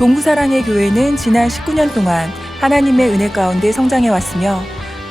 동부사랑의 교회는 지난 19년 동안 하나님의 은혜 가운데 성장해 왔으며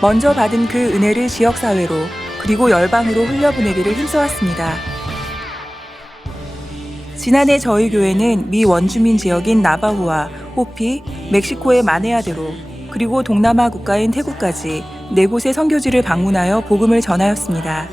먼저 받은 그 은혜를 지역사회로 그리고 열방으로 흘려보내기를 힘써왔습니다. 지난해 저희 교회는 미 원주민 지역인 나바호와 호피, 멕시코의 마네아대로 그리고 동남아 국가인 태국까지 네 곳의 선교지를 방문하여 복음을 전하였습니다.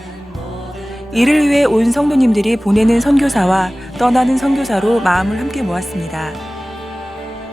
이를 위해 온 성도님들이 보내는 선교사와 떠나는 선교사로 마음을 함께 모았습니다.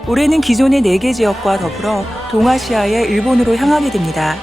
올해는 기존의 네개 지역과 더불어 동아시아의 일본으로 향하게 됩니다.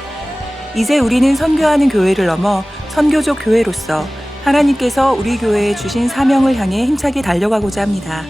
이제 우리는 선교하는 교회를 넘어 선교적 교회로서 하나님께서 우리 교회에 주신 사명을 향해 힘차게 달려가고자 합니다.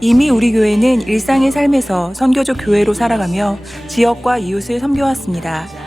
이미 우리 교회는 일상의 삶에서 선교적 교회로 살아가며 지역과 이웃을 섬겨왔습니다.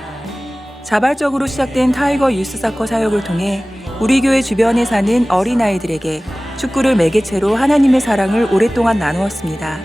자발적으로 시작된 타이거 유스 사커 사역을 통해 우리 교회 주변에 사는 어린아이들에게 축구를 매개체로 하나님의 사랑을 오랫동안 나누었습니다.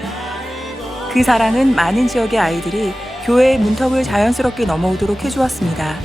그 사랑은 많은 지역의 아이들이 교회의 문턱을 자연스럽게 넘어오도록 해주었습니다.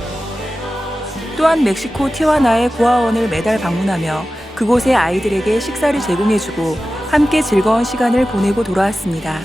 또한 멕시코 티와나의 고아원을 매달 방문하며 그곳의 아이들에게 식사를 제공해주고 함께 즐거운 시간을 보내고 돌아왔습니다.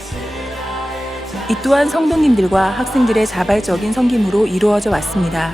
이 또한 성도님들과 학생들의 자발적인 섬김으로 이루어져 왔습니다.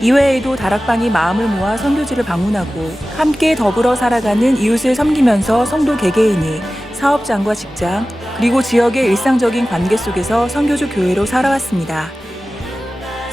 이외에도 다락방이 마음을 모아 선교지를 방문하고 함께 더불어 살아가는 이웃을 섬기면서 성도 개개인이 사업장과 직장 그리고 지역의 일상적인 관계 속에서 선교주 교회로 살아왔습니다.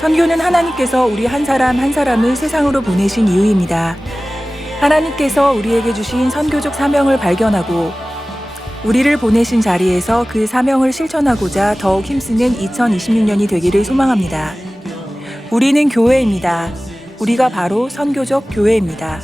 선교는 하나님께서 우리 한 사람 한 사람을 세상으로 보내신 이유입니다. 하나님께서 우리에게 주신 선교적 사명을 발견하고 우리를 보내신 자리에서 그 사명을 실천하고자 더욱 힘쓰는 2026년이 되기를 소망합니다. 우리는 교회입니다. 우리가 바로 선교적 교회입니다.